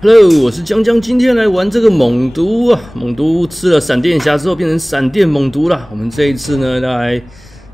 Hello，我是江江，今天来玩这个猛毒啊！猛毒吃了闪电侠之后变成闪电猛毒了。我们这一次呢，来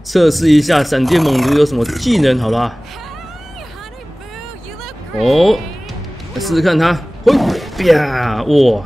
测试一下闪电猛毒有什么技能，好啦。哦，来试试看它，嘿，啪，哇，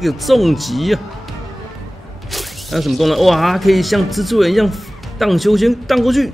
这个重疾啊！还有什么功能？哇，可以像蜘蛛人一样荡秋千荡过去。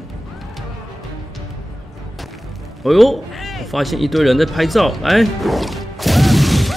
哎呦，我发现一堆人在拍照，来。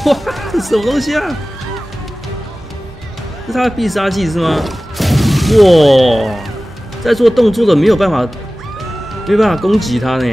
哇，这什么东西啊？是他的必杀技是吗？哇，在做动作的没有办法，没办法攻击他呢。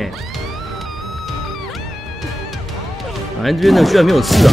哎，这边的居然没有刺啊！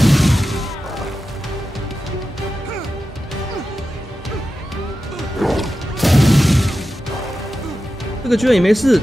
这个居然也没事。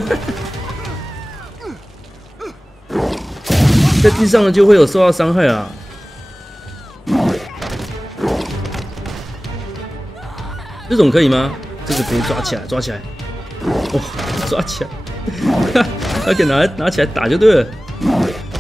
在地上呢就会有受到伤害啊！这种可以吗？这个可以抓起来，抓起来！哇，抓起来！他给拿拿起来打就对了。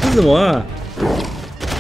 这什么啊？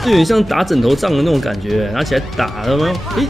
这有点像打枕头仗的那种感觉，拿起来打了吗？诶，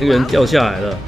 那个人掉下来了！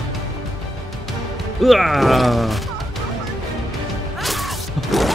啊！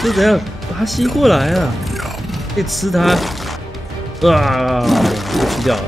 这怎样？把它吸过来啊！可以吃它！哇，吃掉了！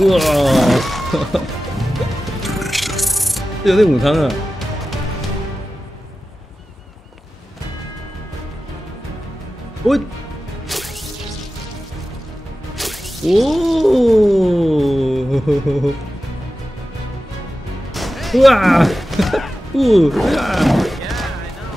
哇，有那五汤啊！我，哦，哇，哦，呀，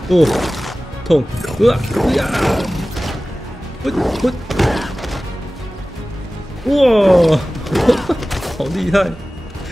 哦。痛！啊！呀！滚滚！哇！好厉害！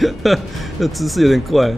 这姿势有点怪。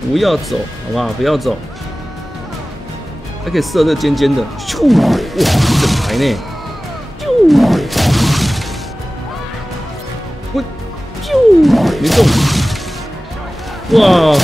不要走，好不好？不要走。还可以射这尖尖的。咻！哇，一整排呢。咻！我，就！没中。哇！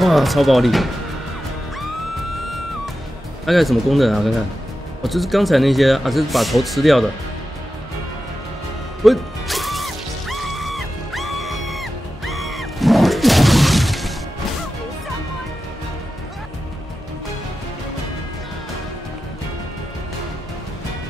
哇，超暴力！大概什么功能啊？看看，哦，这是刚才那些啊，这是把头吃掉的。喂！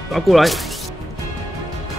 抓过来！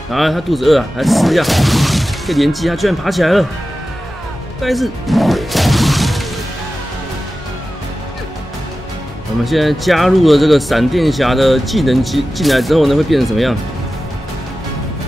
啊，他肚子饿啊，来吃一下。这连击，他居然爬起来了！但是。我们现在加入了这个闪电侠的技能进进来之后呢，会变成什么样？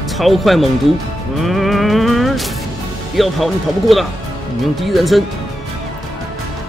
超快猛毒，嗯，不要跑，你跑不过的。你用第一人称，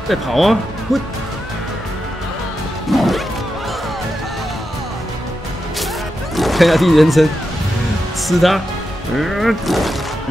再跑啊！会，看一下第一人称，吃它，嗯，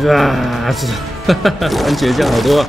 啊，是，哈番茄酱好多啊！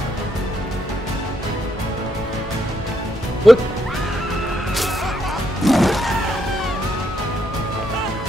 我。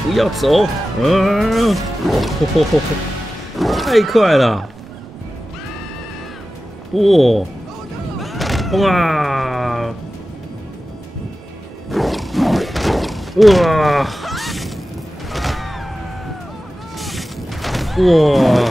不要走！嗯，太快了！哇！哇！哇！哇！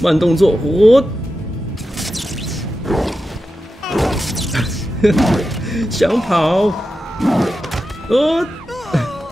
慢动作，我 想跑。哦，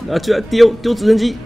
拿出来丢丢直升机！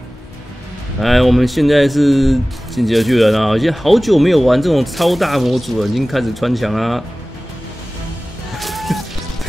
哎，我们现在是进阶巨人啊！已经好久没有玩这种超大模组了，已经开始穿墙啦。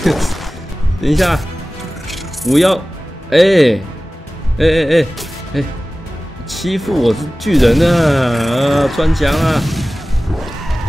等一下，不要！哎哎哎哎哎，欺负我是巨人啊！穿墙啊！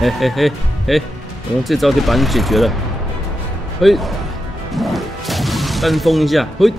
嘿嘿嘿嘿，我用这招就把你解决了。嘿。翻风一下，嘿，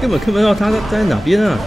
根本看不到他在在哪边啊！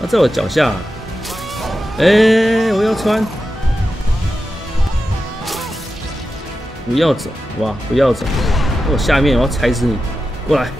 他在我脚下。哎，我要穿。不要走，哇！不要走，我下面我要踩死你，过来，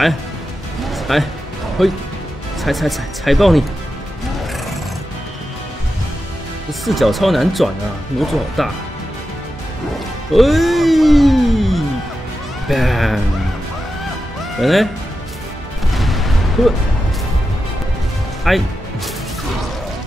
踩，踩，嘿，踩踩踩踩爆你！这视角超难转啊，模组好大。哎，bang，人呢？不，哎，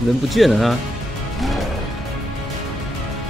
人不见了哈。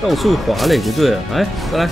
到处滑垒就对了，来，再来，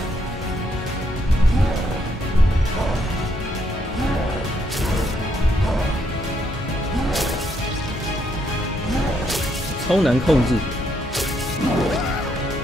超难控制，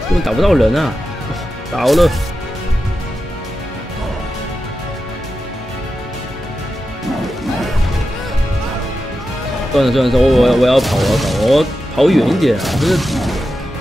根本打不到人啊！倒了，算了算了算了，我我我要跑我要跑，我跑远一点啊！这个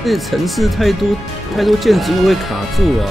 这城市太多。太多建筑物会卡住了，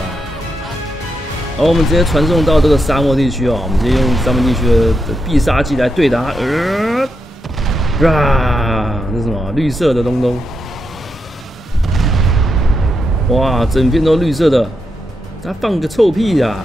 好，我们直接传送到这个沙漠地区哦。我们直接用沙漠地区的必杀技来对打。呃，啊，这什么？绿色的东东。哇，整片都绿色的，它放个臭屁呀！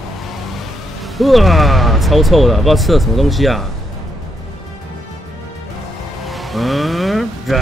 哇，超臭的，不知道吃了什么东西啊。嗯，啊。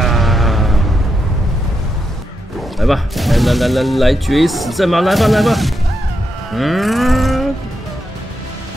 来吧，来来来来来决一死战吧，来吧来吧，嗯，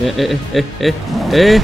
哎哎哎哎哎哎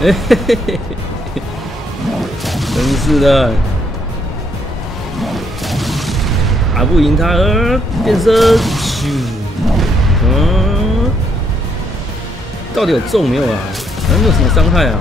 哎嘿嘿嘿嘿，真是的，打不赢他，呃变身，咻，嗯，到底有中没有啊？有没有什么伤害啊？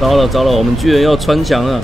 糟了糟了，我们居然要穿墙了。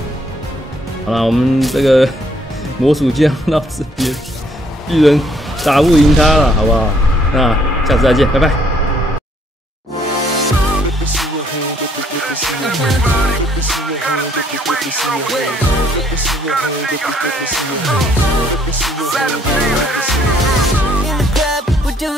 好了，我们这个 魔术匠到这边，一人打不赢他了，好不好？那下次再见，拜拜。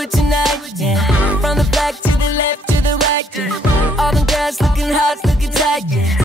Tonight, yeah. From the back to the left to the right. All girls looking hot, looking